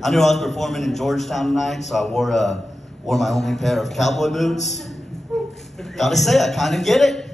I knew I was performing in Georgetown tonight, so I wore uh, wore my only pair of cowboy boots. Gotta say, I kind of get it.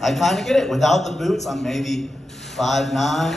I kind of get it. Without the boots, I'm maybe five nine,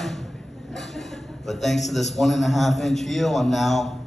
but thanks to this one and a half inch heel, I'm now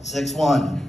six one.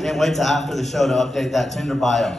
Can't wait to after the show to update that Tinder bio.